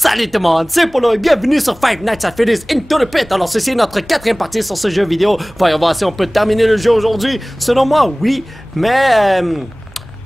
Salut tout le monde, c'est Polo et bienvenue sur Five Nights at Freddy's Into the Pit. Alors ceci est notre quatrième partie sur ce jeu vidéo. Voyons voir si on peut terminer le jeu aujourd'hui. Selon moi, oui, mais euh,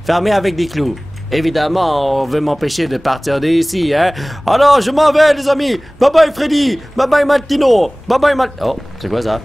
fermé avec des clous. Évidemment, on veut m'empêcher de partir d'ici, hein. Alors, je m'en vais, les amis. Bye bye, Freddy. Bye bye, Martino. Bye bye, Mal... Oh, c'est quoi ça?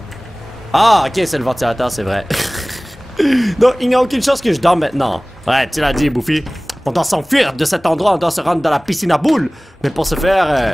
Ah, ok, c'est le ventilateur, c'est vrai. Donc, il n'y a aucune chance que je dorme maintenant. Ouais, tu l'as dit, Bouffi. On doit s'enfuir de cet endroit, on doit se rendre dans la piscine à boules. Mais pour ce faire, euh,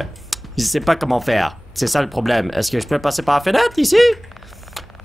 je sais pas comment faire. C'est ça le problème. Est-ce que je peux passer par la fenêtre ici?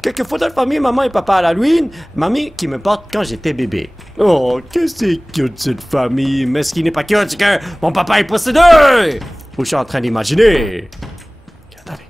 Quelques photos de famille, maman et papa à l'Halloween. Mamie qui me porte quand j'étais bébé. Oh, qu'est-ce que c'est cute cette famille. Mais ce qui n'est pas cute, c'est que mon papa est possédé. Ou je suis en train d'imaginer. Attendez.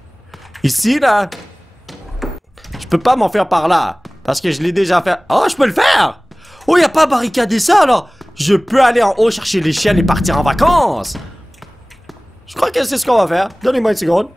Ici, là, je peux pas m'en faire par là. Parce que je l'ai déjà fait. Oh, je peux le faire! Oh, y a pas barricadé ça alors! Je peux aller en haut chercher les chiennes et partir en vacances! Je crois que c'est ce qu'on va faire. Donnez-moi une seconde.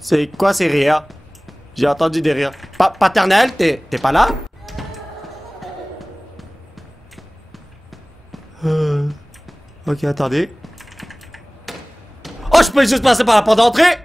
C'est quoi ces rires? J'ai entendu des rires. Pa paternel, t'es pas là? Euh... Ok, attendez. Oh, je peux juste passer par la porte d'entrée!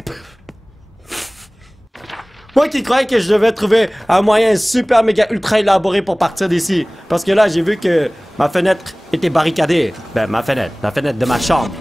Moi qui croyais que je devais trouver un moyen super méga ultra élaboré pour partir d'ici. Parce que là, j'ai vu que ma fenêtre était barricadée. Ben, ma fenêtre. La fenêtre de ma chambre.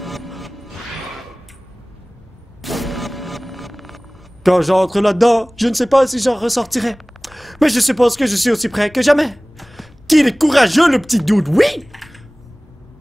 Quand j'entre là-dedans, je ne sais pas si j'en ressortirai. Mais je suppose que je suis aussi prêt que jamais. Qu'il est courageux, le petit dude, oui!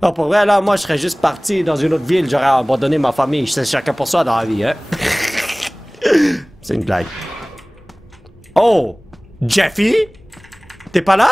Non, pour vrai, là, moi, je serais juste parti dans une autre ville. J'aurais abandonné ma famille. C'est chacun pour soi dans la vie, hein? C'est une blague. Oh! Jeffy? T'es pas là?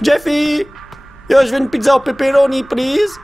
Jeffy! Yo, je veux une pizza au pepperoni, please!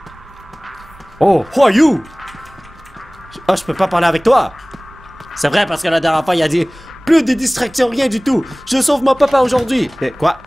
Oh, who are you? Oh, je peux pas parler avec toi! C'est vrai, parce que la dernière fois, il a dit Plus de distractions, rien du tout! Je sauve mon papa aujourd'hui! Et quoi?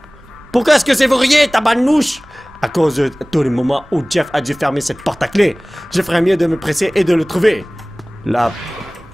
Pourquoi est-ce que c'est vous riez, tabarnouche? À cause de tous les moments où Jeff a dû fermer cette porte à clé. Je ferais mieux de me presser et de le trouver. Là.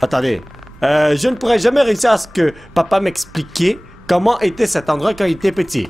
Attendez. Euh, je ne pourrais jamais réussir à ce que papa m'expliquait comment était cet endroit quand il était petit.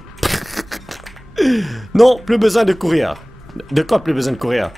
non, plus besoin de courir. De quoi plus besoin de courir?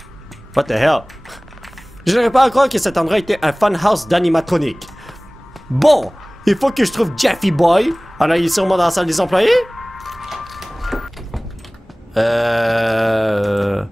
What the hell? Je n'arrive pas à croire que cet endroit était un funhouse d'animatronique. Bon, il faut que je trouve Jeffy Boy. Alors, il est sûrement dans la salle des employés? Euh...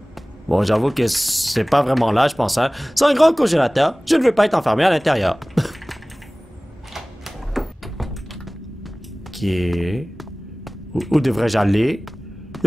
Bon, j'avoue que c'est pas vraiment là, je pense. Hein. C'est un grand congélateur. Je ne veux pas être enfermé à l'intérieur. Où, où devrais-je aller?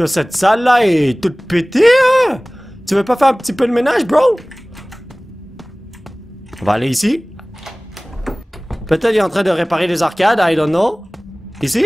cette salle-là est toute pétée, hein? Tu veux pas faire un petit peu de ménage, bro? On va aller ici. Peut-être il est en train de réparer les arcades, I don't know. Ici?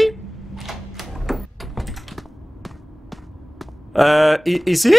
Euh, ici?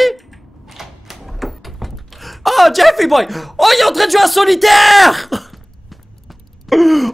Oh, Jeffy boy! Oh, il est en train de jouer à solitaire!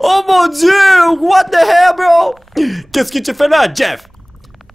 Oh mon dieu! What the hell, bro? Qu'est-ce que tu fais là, Jeff?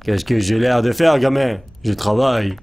Qu'est-ce que j'ai l'air de faire, gamin? Je travaille.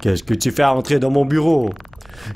Qu'est-ce que tu fais à entrer dans mon bureau?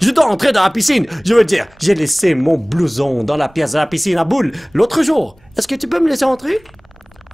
Je dois entrer dans la piscine. Je veux dire, j'ai laissé mon blouson dans la pièce de la piscine à boule l'autre jour. Est-ce que tu peux me laisser entrer?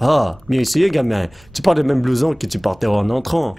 Ah, bien essayé, gamin. Tu portes le même blouson que tu portais en entrant.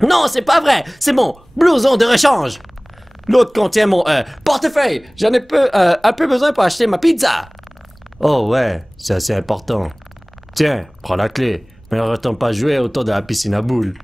Non, c'est pas vrai. C'est mon blouson de rechange. L'autre contient mon euh, portefeuille. J'en ai peu, euh, un peu besoin pour acheter ma pizza. Oh ouais, c'est assez important. Tiens, prends la clé. Mais ne retourne pas jouer autour de la piscine à boules.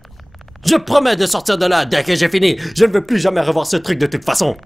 Je promets de sortir de là dès que j'ai fini. Je ne veux plus jamais revoir ce truc de toute façon.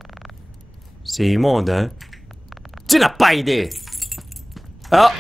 C'est immonde, hein? Tu n'as pas idée. Ah!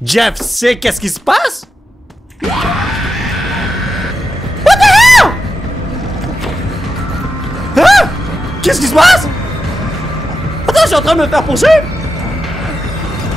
Jeff sait qu'est-ce qui se passe? Qu'est-ce qui se passe? Attends, je suis en train de me faire pousser!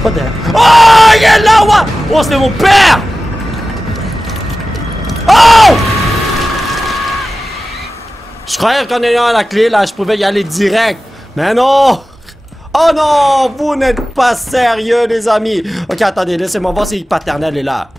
What the Oh, il est là, ouais! Oh, c'est mon père! Oh! Je croyais qu'en ayant la clé, là, je pouvais y aller direct. Mais non! Oh non! Vous n'êtes pas sérieux, les amis! Ok, attendez, laissez-moi voir si paternel est là.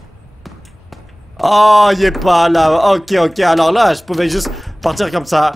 Oh, il est pas là. Ok, ok. Alors là, je pouvais juste partir comme ça.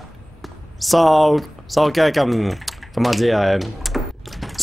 Sans sans aucun comme. Comment dire. Euh,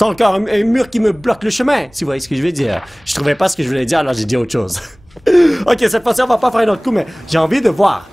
encore un, mur qui me bloque le chemin, si vous voyez ce que je veux dire. Je trouvais pas ce que je voulais dire, alors j'ai dit autre chose. ok, cette fois-ci, on va pas faire un autre coup, mais j'ai envie de voir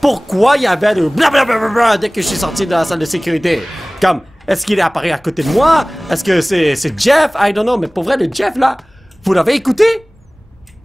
pourquoi il y avait de blablabla dès que je suis sorti de la salle de sécurité. Comme, est-ce qu'il est apparu à côté de moi? Est-ce que c'est Jeff? I don't know, mais pour vrai, le Jeff, là, vous l'avez écouté?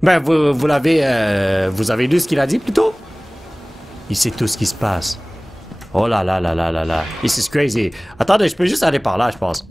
Ben, vous, vous l'avez... Euh, vous avez lu ce qu'il a dit, plutôt? Il sait tout ce qui se passe. Oh là là là là là là. This is crazy. Attendez, je peux juste aller par là, je pense.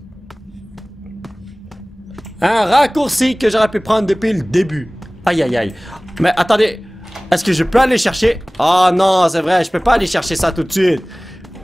Un raccourci que j'aurais pu prendre depuis le début. Aïe aïe aïe. Mais attendez, est-ce que je peux aller chercher... Oh non, c'est vrai, je peux pas aller chercher ça tout de suite.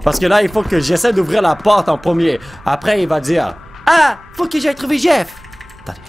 Parce que là, il faut que j'essaie d'ouvrir la porte en premier. Après, il va dire... Ah, faut que j'aille trouver Jeff. Attendez.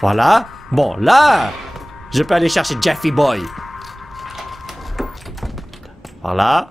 Voilà. Bon, là, je peux aller chercher Jeffy Boy. Par là.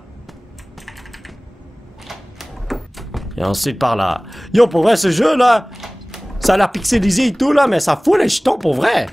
Et ensuite par là. Yo, pour vrai, ce jeu, là, ça a l'air pixelisé et tout, là, mais ça fout les jetons, pour vrai.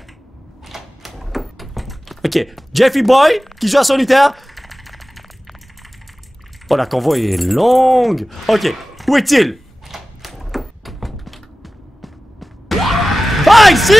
Ok, Jeffy Boy, qui joue à solitaire. Oh, la convoi est longue. Ok, où est-il? Ah, ici!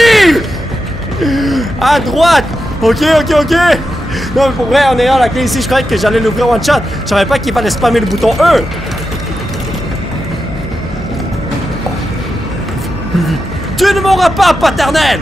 À droite! Ok, ok, ok! Non, mais pour vrai, en ayant la clé ici, je croyais que j'allais l'ouvrir one shot. Je savais pas qu'il fallait spammer le bouton E. Tu ne m'auras pas, paternel!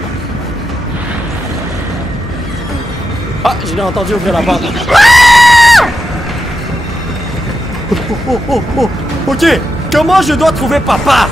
Ah, je l'ai entendu ouvrir la porte. Ah! Ok, comment je dois trouver papa?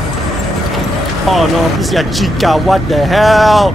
Oh non, en plus il y a Chica, what the hell?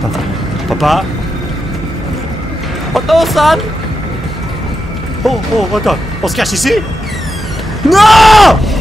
Papa? Papa? Oto-san? Oh, oh, attends, on se cache ici? Non!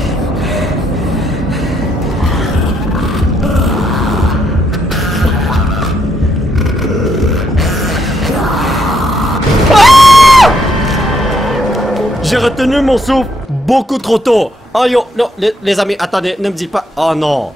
J'ai retenu mon souffle beaucoup trop tôt. Oh yo, non, les, amis, attendez, ne me dites pas. Oh non.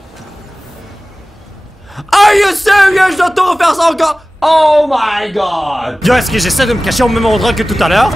Are you serious? Je dois tout refaire ça encore? Oh my god! Yo, est-ce que j'essaie de me cacher? Au même endroit que tout à l'heure?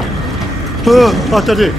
Oh, attendez.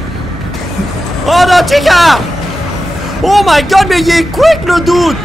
Oh non, Chica! Oh my god, mais il est quick le doute!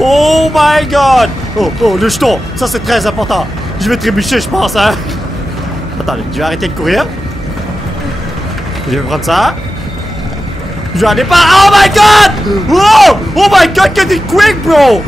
Oh my god! Oh, oh, le jeton! Ça, c'est très important. Je vais trébucher, je pense, hein? Attendez, je vais arrêter de courir. Je vais prendre ça. Je vais aller par... Oh my god! Oh! Oh my god, get it quick, bro!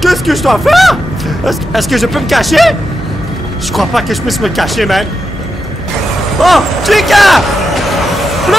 Qu'est-ce que je dois faire? Est-ce que je peux me cacher? Je crois pas que je puisse me cacher, man. Oh! Chica! Plus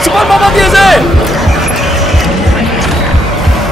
C'est pas le moment biaisé!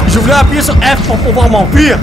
Je voulais appuyer sur F pour pouvoir m'enfuir.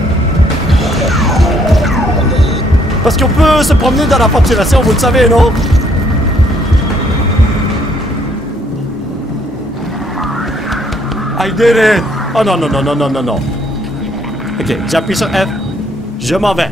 Parce qu'on peut se promener dans la population, vous le savez, non? I did it! Oh non, non, non, non, non, non, non. Ok, j'appuie sur F. Je m'en vais.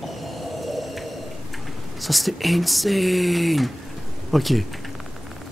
Oh. Ça, c'était insane. Ok.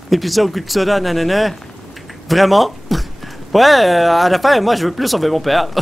Et puis ça, au coup de soda, nanana. Vraiment? ouais, euh, à la fin, moi, je veux plus sauver mon père.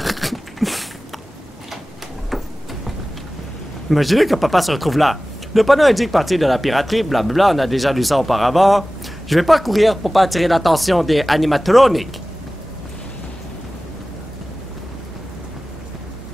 Imaginez que papa se retrouve là. Le panneau indique partir de la piraterie, blablabla, on a déjà lu ça auparavant. Je vais pas courir pour pas attirer l'attention des animatroniques.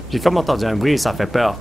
J'ai comme entendu un bruit, ça fait peur.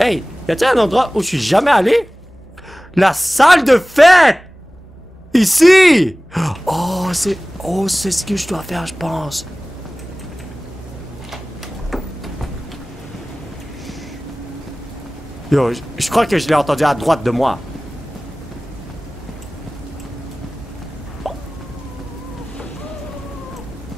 Hey, y a-t-il un endroit où je suis jamais allé? La salle de fête! Ici! Oh, c'est... Oh, c'est ce que je dois faire, je pense. Yo, je crois que je l'ai entendu à droite de moi.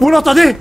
Vous l'entendez?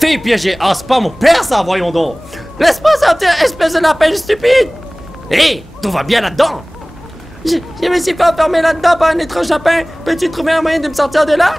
Fille piégée. Ah, c'est pas mon père, ça, voyons donc. Laisse-moi sortir, espèce de lapin stupide. Hé, tout va bien là-dedans. Je, je, me suis fait enfermer là-dedans par un étrange lapin. Peux-tu trouver un moyen de me sortir de là?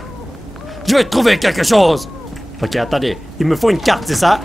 Je vais trouver quelque chose. Ok, attendez. Il me faut une carte, c'est ça?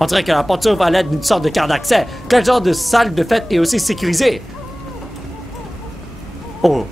On dirait que la peinture va l'aide d'une sorte de carte d'accès. Quel genre de salle de fête est aussi sécurisée? Oh.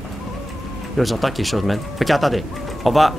Là, j'entends quelque chose, man. Ok, attendez. On va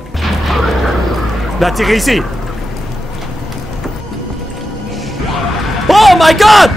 d'attirer ici. Oh my god!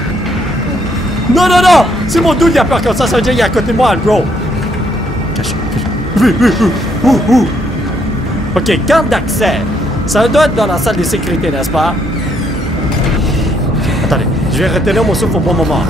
Non, non, non! C'est mon doute qui a peur comme ça, ça veut dire qu'il est à côté de moi, bro. Cache. Ok, carte d'accès. Ça doit être dans la salle de sécurité, n'est-ce pas? Attendez, je vais retenir mon souffle au bon moment.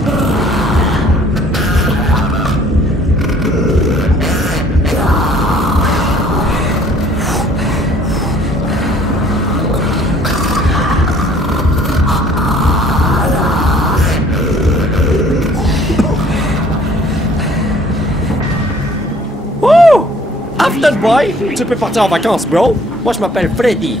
After boy, tu peux partir en vacances, bro. Moi, je m'appelle Freddy.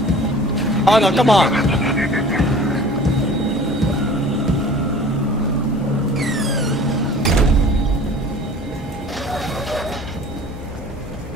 Oh non, come on.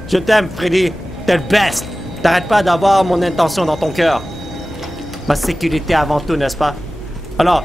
Je t'aime, Freddy. T'es le best. T'arrêtes pas d'avoir mon intention dans ton cœur. Ma sécurité avant tout, n'est-ce pas? Alors,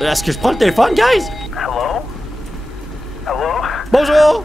est-ce que je prends le téléphone, guys? Hello? Hello? Bonjour.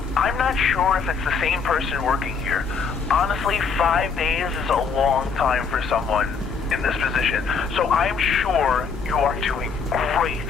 Sure if it's the same person working here. Honestly, five days is a long time for someone in this position. So I'm sure you are doing great.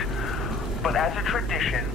But as a tradition,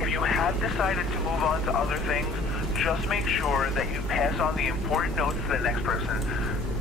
if you have decided to move on to other things, just make sure that you pass on the important notes to the next person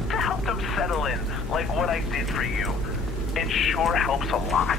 to help them settle in, like what I did for you. It sure helps a lot.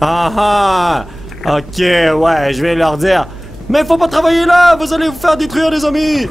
Ah ah Ok, ouais, je vais leur dire. Mais faut pas travailler là, vous allez vous faire détruire les amis.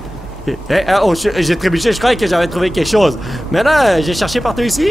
Eh, eh, oh, je- j'ai trébuché, je croyais que j'avais trouvé quelque chose. Mais là, j'ai cherché partout ici.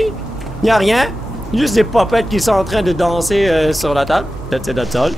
Y a rien. Juste des popettes qui sont en train de danser euh, sur la table. That's it, that's all.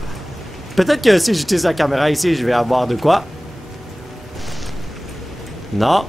Peut-être que si j'utilise la caméra ici, je vais avoir de quoi. Non.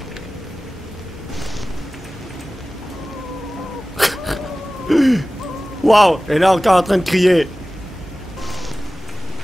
Wow! Elle est encore en train de crier.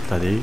Attendez.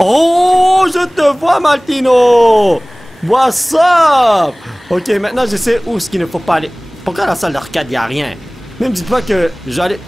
Oh, je te vois, Martino! What's up? Ok, maintenant je sais où ce qu'il ne faut pas aller. Pourquoi la salle d'arcade, y a rien? Même dites pas que j'allais...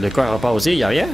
Le coin repas aussi, y a rien?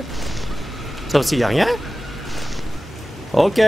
Ça aussi, y a rien? Ok.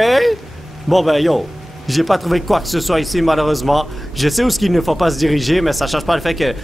Bon ben, yo. J'ai pas trouvé quoi que ce soit ici, malheureusement. Je sais où ce qu'il ne faut pas se diriger, mais ça change pas le fait que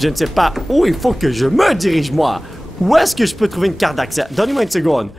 je ne sais pas où il faut que je me dirige, moi. Où est-ce que je peux trouver une carte d'accès? Donnez-moi une seconde.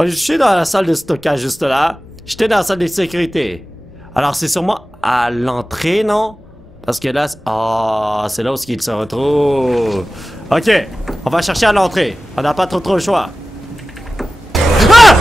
Oh, Je suis dans la salle de stockage juste là. J'étais dans la salle de sécurité. Alors c'est sûrement à l'entrée, non? Parce que là, ah, c'est là où il se retrouve. Ok, on va chercher à l'entrée. On n'a pas trop trop le choix. Ah!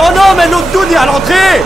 Oh non, mais l'autre dude est à l'entrée!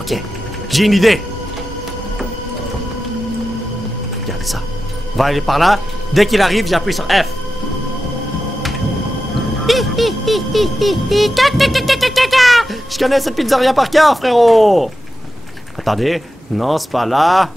Ok, j'ai une idée. Regardez ça. On va aller par là. Dès qu'il arrive, j'appuie sur F. Je connais cette pizzeria par cœur, frérot! Attendez. Non, c'est pas là.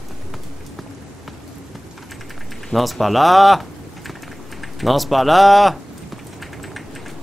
Non, c'est pas là. Non, c'est pas là.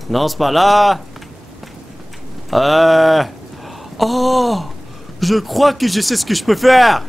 Non, c'est pas là. Euh... Oh! Je crois que je sais ce que je peux faire.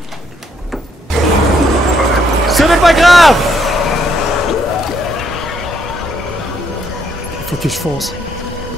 Ce n'est pas grave! Il faut que je fonce.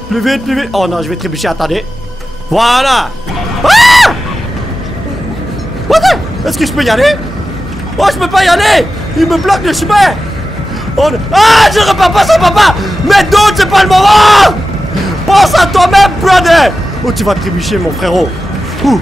Plus vite, plus vite. Oh non, je vais trébucher, attendez. Voilà! Ah! What the- Est-ce que je peux y aller? Oh, je peux pas y aller! Il me bloque le chemin! Oh. Ah, je repars pas sans papa! Mais d'autres, c'est pas le moment! Pense à toi-même, brother! Oh, tu vas trébucher, mon frérot. Ouh!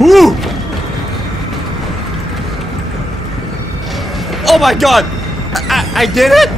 Ouh! Oh my god! I did it?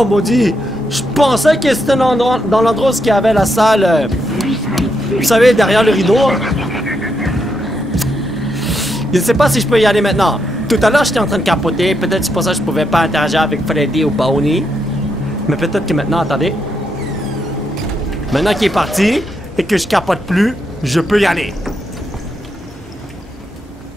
Oh maudit! Je pensais que c'était dans l'endroit où il y avait la salle. euh, Vous savez, derrière le rideau. Je ne sais pas si je peux y aller maintenant. Tout à l'heure, j'étais en train de capoter. Peut-être c'est pour ça que je pouvais pas interagir avec Freddy ou Bounty. Mais peut-être que maintenant, attendez. Maintenant qu'il est parti et que je capote plus, je peux y aller.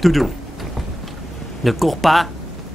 Tout doux. Ne cours pas.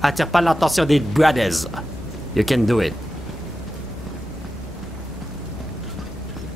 Attire pas l'attention des brothers. You can do it.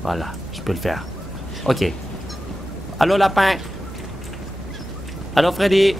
Voilà, je peux le faire. Ok. Allô, lapin? Allô, Freddy?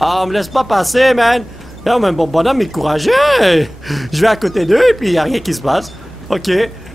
On me laisse pas passer, man! Là, mais bon bonhomme est courageux. Je vais à côté d'eux et puis il a rien qui se passe. Ok.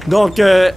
Donc, euh,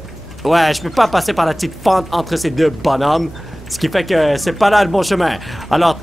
ouais, je peux pas passer par la petite fente entre ces deux bonhommes. Ce qui fait que c'est pas là le bon chemin. Alors,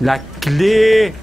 la clé...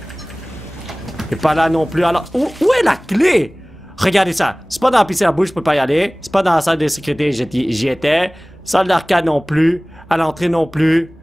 est pas là non plus. Alors, où, est la clé? Regardez ça. C'est pas dans la piscine à bouche, je peux pas y aller. C'est pas dans la salle de sécurité, j'y étais. Salle d'arcade non plus. À l'entrée non plus.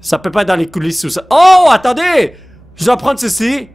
Ça peut pas être dans les coulisses ou ça. Oh, attendez! Je dois prendre ceci.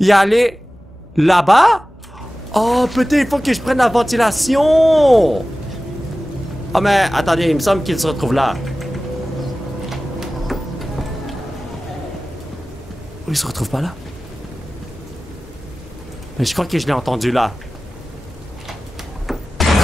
Y aller là-bas? Oh, peut-être il faut que je prenne la ventilation. Oh, mais attendez, il me semble qu'il se retrouve là. Il se retrouve pas là? Mais je crois que je l'ai entendu là.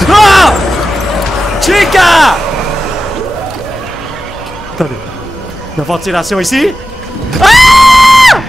Ah! Chica! Attendez. La ventilation ici? Ah!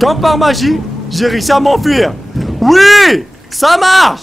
Comme par magie, j'ai réussi à m'enfuir. Oui! Ça marche!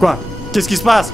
Quoi? Qu'est-ce qui se passe?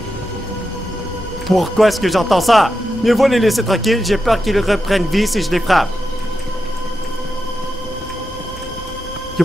Pourquoi est-ce que j'entends ça? Mieux vaut les laisser tranquilles, j'ai peur qu'ils reprennent vie si je les frappe.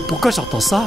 Pourquoi j'entends ça?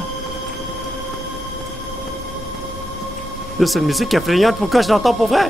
Yo, c'est une musique effrayante, pourquoi je l'entends pour vrai?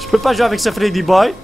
Je peux pas jouer avec ce Freddy Boy?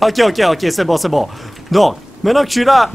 Ok, ok, ok, c'est bon, c'est bon. Donc, maintenant que je suis là...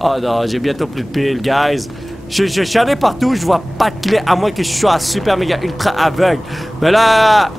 Oh non, j'ai bientôt plus de piles, guys. Je, je, suis allé partout, je vois pas de clé, à moins que je sois super méga ultra aveugle. Mais là,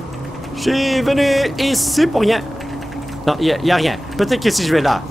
suis venu ici pour rien. Non, il a rien. Peut-être que si je vais là.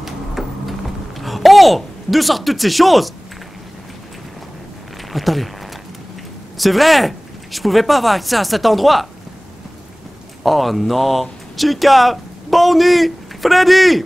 Oh! D'où sortent toutes ces choses? Attendez. C'est vrai! Je pouvais pas avoir accès à cet endroit. Oh non. Chica! Bonnie! Freddy!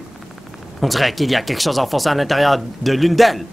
On dirait qu'il y a quelque chose enfoncé à l'intérieur de l'une d'elles.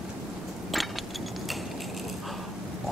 Oh.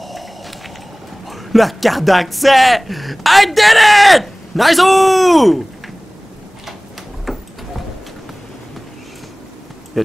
La carte d'accès! I did it! Nice!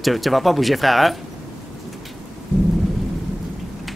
Tu, tu vas pas bouger, frère, hein?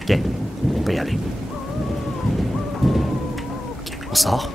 Ok, on peut y aller. Ok, on sort.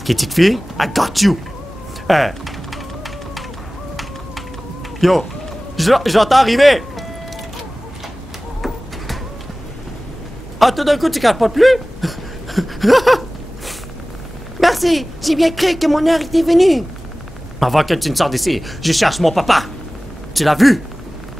Ok, petite fille, I got you! Hey. Yo, j'entends arriver! Ah, tout d'un coup, tu capotes plus? J'ai bien cru que mon heure était venue. Avant que tu ne sortes d'ici, je cherche mon papa. Tu l'as vu?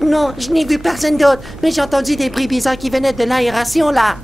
Non, je n'ai vu personne d'autre, mais j'ai entendu des bruits bizarres qui venaient de l'aération là.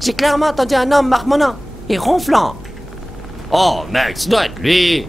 J'ai clairement entendu un homme marmonnant et ronflant. Oh, mec, tu dois être lui.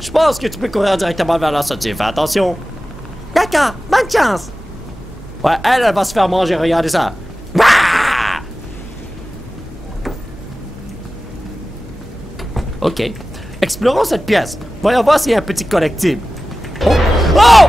Je pense que tu peux courir directement vers la sortie. Fais attention. D'accord, bonne chance. Ouais, elle, elle va se faire manger. Regardez ça. Ok. Explorons cette pièce. Voyons voir s'il y a un petit collectible. Oh! oh!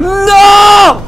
Non!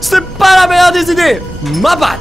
C'est pas la meilleure des idées! Ma bad!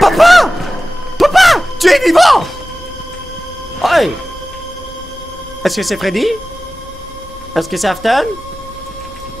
Papa! Papa! Tu es vivant! Hey! Est-ce que c'est Freddy? Est-ce que c'est Afton?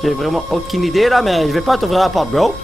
J'ai vraiment aucune idée là, mais je vais pas t'ouvrir la porte, bro.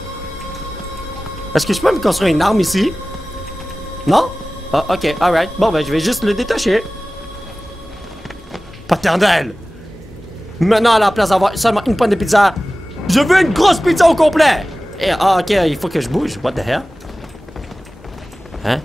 Est-ce que je peux me construire une arme ici? Non? Ah, ok, alright. Bon, ben, je vais juste le détacher. Paternel! Maintenant, à la place d'avoir seulement une pointe de pizza, je veux une grosse pizza au complet! Et, ah, ok, il faut que je bouge. What the hell? Hein?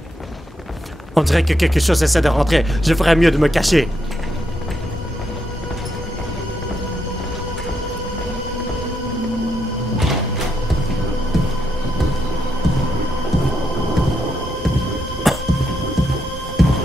On dirait que quelque chose essaie de rentrer. Je ferais mieux de me cacher.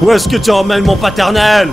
Où est-ce que tu emmènes mon paternel?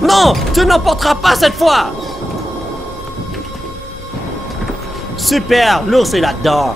Non Tu n'emporteras pas cette fois Super L'ours est là-dedans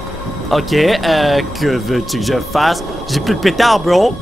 Ok, euh, que veux-tu que je fasse? J'ai plus de pétard, bro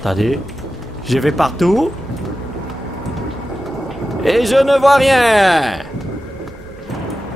Attendez. Je vais partout. Et je ne vois rien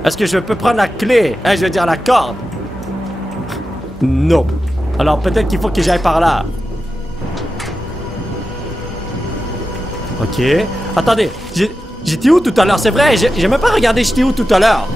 Est-ce que je peux prendre la clé? Hein, je veux dire la corde Non. Alors peut-être qu'il faut que j'aille par là. Ok. Attendez, j'étais où tout à l'heure? C'est vrai, j'ai même pas regardé j'étais où tout à l'heure.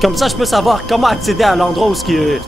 Comme ça, je peux savoir comment accéder à l'endroit où que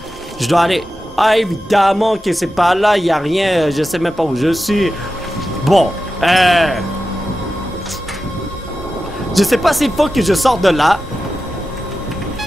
je dois aller. Ah, évidemment que c'est pas là, il a rien, je sais même pas où je suis. Bon, euh... Je sais pas s'il faut que je sorte de là.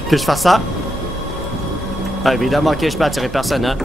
Que je fasse ça. Ah, évidemment que je peux attirer personne, hein.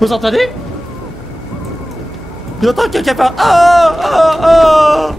Vous entendez? J'entends quelqu'un faire Ah! Ah! Ah!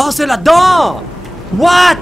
oh, c'est là-dedans! What?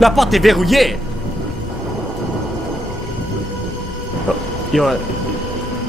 La porte est verrouillée! Oh, yo,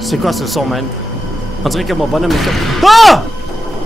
c'est quoi ce son, man? On dirait que mon bonhomme est. Ah!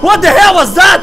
What the hell was that?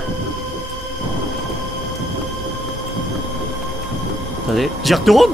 Attendez, j'y retourne?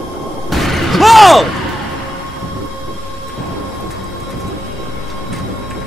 Oh!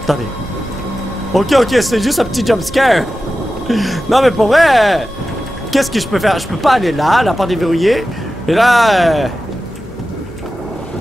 Attendez. Ok, ok, c'est juste un petit jump scare. non, mais pour vrai, qu'est-ce que je peux faire? Je peux pas aller là, la porte est verrouillée. Et là... Euh...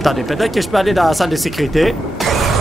Attendez, peut-être que je peux aller dans la salle de sécurité.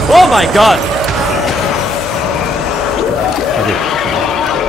Oh my god!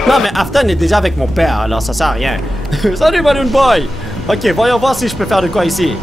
Non, mais Afton est déjà avec mon père, alors ça sert à rien. Salut, Balloon Boy! Ok, voyons voir si je peux faire de quoi ici.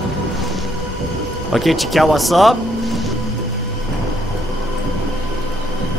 Ok, Chica, what's?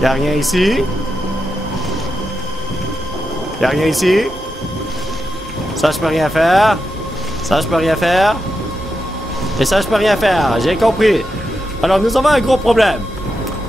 Y'a rien ici? Y'a rien ici? Ça, je peux rien faire. Ça, je peux rien faire. Et ça, je peux rien faire. J'ai compris. Alors, nous avons un gros problème.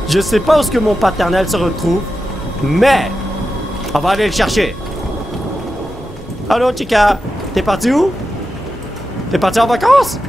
Je sais pas où ce que mon paternel se retrouve, mais on va aller le chercher. Allô, Chica. T'es parti où? T'es parti en vacances?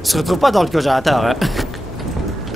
Il se retrouve pas dans le congélateur, hein?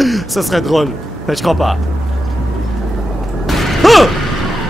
Ça serait drôle. Mais je crois pas.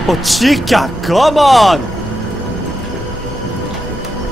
Oh, Chica, come on!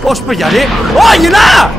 Oh, je peux y aller? Oh, il est là!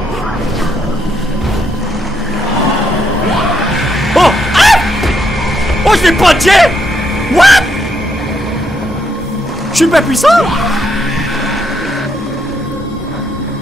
Oh! Ah! Oh, je l'ai punché! What? Je suis pas puissant?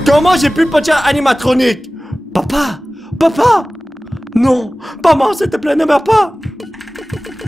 Comment j'ai pu puncher un animatronique? Papa! Papa! Non Maman, s'il te plaît, ne meurs pas.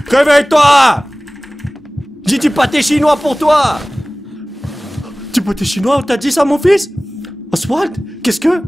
Réveille-toi. J'ai du pâté chinois pour toi? Du pâté chinois, t'as dit ça, mon fils? Oswald, qu'est-ce que...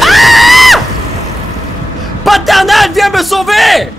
Ah! Paternal, viens me sauver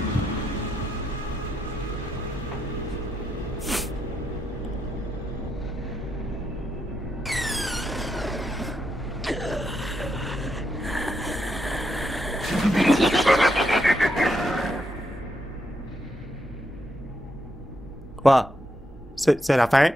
C'est la fin.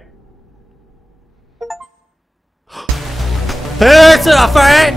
C'est la fin.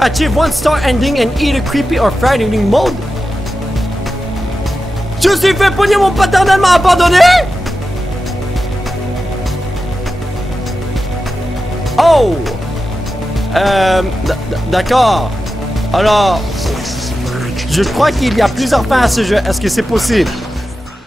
Achieve one star ending and either creepy or frightening mode Je suis fait pogner mon paternel m'a abandonné. Oh. Euh... D'accord. Alors... Je crois qu'il y a plusieurs fins à ce jeu. Est-ce que c'est possible?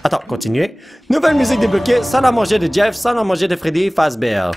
Attends, continuez. Nouvelle musique débloquée. Sans à manger de Jeff, sans à manger de Freddy Fazbear.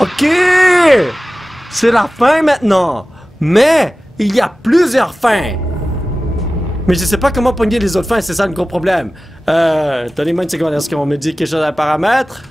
Ok! C'est la fin maintenant. Mais, il y a plusieurs fins. Mais je sais pas comment pogner les autres fins, c'est ça le gros problème. Euh, donnez-moi une seconde, est-ce qu'on me dit quelque chose à paramètre?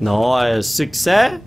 Non, euh, succès?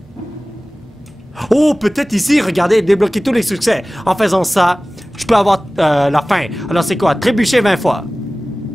Oh, peut-être ici, regardez, débloquer tous les succès. En faisant ça, je peux avoir euh, la fin. Alors c'est quoi? Trébucher 20 fois.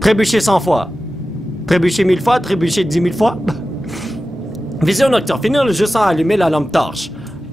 Trébucher 100 fois. Trébucher 1000 fois. Trébucher 10 000 fois. Vision nocturne. Finir le jeu sans allumer la lampe torche.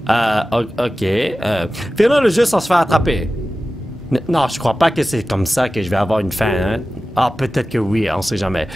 Euh, ok. Euh, finir le jeu sans se faire attraper. non, je crois pas que c'est comme ça que je vais avoir une fin. Hein. Ah, peut-être que oui, on sait jamais.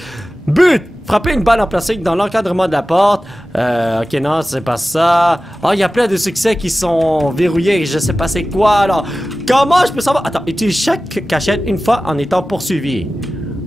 But! Frapper une balle en plastique dans l'encadrement de la porte. Euh, ok, non, c'est pas ça. Oh, il y a plein de succès qui sont verrouillés. Je sais pas c'est quoi, alors. Comment je peux savoir? Attends, utilise chaque cachette une fois en étant poursuivi.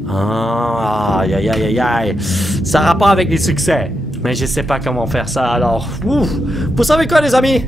Ah, aïe, aïe, aïe, aïe. Ça rapport avec les succès. Mais je sais pas comment faire ça, alors. Ouf. Vous savez quoi, les amis?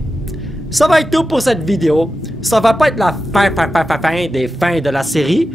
Ça va être tout pour cette vidéo. Ça va pas être la fin, fin, fin, fin, fin des fins de la série.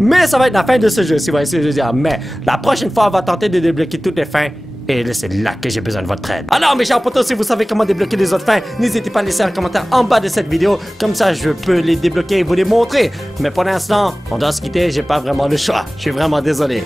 Mais ça va être la fin de ce jeu, si vous voyez ce que je veux dire. Mais la prochaine fois, on va tenter de débloquer toutes les fins Et c'est là que j'ai besoin de votre aide. Alors, mes chers potos, si vous savez comment débloquer les autres fins, n'hésitez pas à laisser un commentaire en bas de cette vidéo. Comme ça, je peux les débloquer et vous les montrer. Mais pour l'instant, on doit se quitter, j'ai pas vraiment le choix. Je suis vraiment désolé.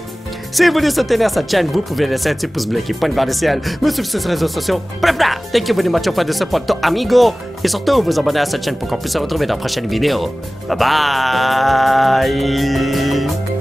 Si vous voulez soutenir cette chaîne, vous pouvez laisser un petit pouce bleu qui pointe vers le ciel, me suivre sur les réseaux sociaux. Bla bla! Thank you very much for the support, amigo! Et surtout, vous abonner à cette chaîne pour qu'on puisse se retrouver dans la prochaine vidéo. Bye bye!